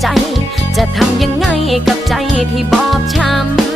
ใจ จะทำยังไงกับใจที่บอบช้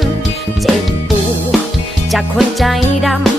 ำเจ็บปวดจากคนใจดำ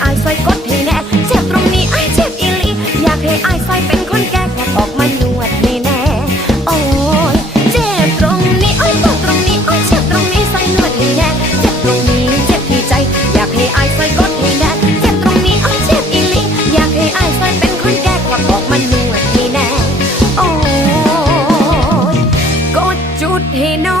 Hey, no.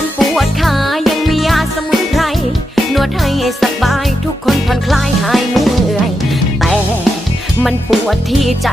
นปวดขายังมียาสมุนไพรนวดให้สบายทุกคนผ่อนคลายหายเมื่อย แต่มันปวดที่ใจ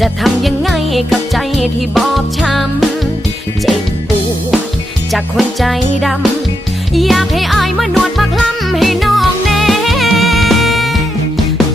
จะทำยังไงกับใจที่บอบช้ำเจ็บปวดจากคนใจดำอยากให้อายมานวดมักล้ำให้น้องแน่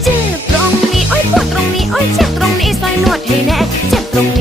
เจ็บตรงนี้ โอ้ยปวดตรงนี้ โอ้ยเจ็บตรงนี้ซอยนวดให้แน่ เจ็บตรงนี้